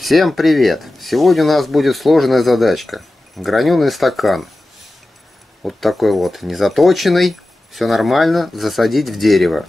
Всем привет! Сегодня у нас будет сложная задачка. Граненый стакан. Вот такой вот, незаточенный. Все нормально, засадить в дерево.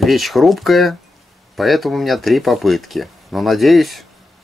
Вещь хрупкая, поэтому у меня три попытки. Но надеюсь,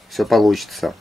все получится.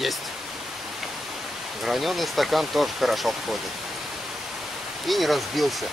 Есть. Граненый стакан тоже хорошо входит. И не разбился.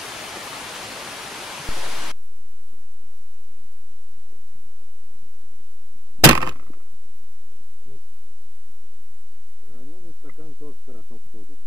Граненый стакан тоже хорошо входит.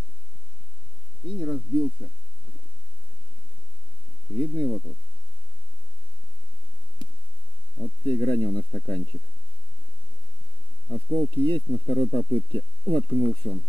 И не разбился. Видно его тут? Вот тебе граненый стаканчик. Осколки есть на второй попытке. Воткнулся он.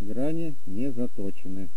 Грани не заточены.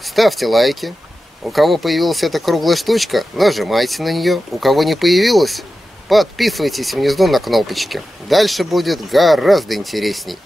Ставьте лайки. У кого появилась эта круглая штучка, нажимайте на нее. У кого не появилась, подписывайтесь внизу на кнопочки. Дальше будет гораздо интересней.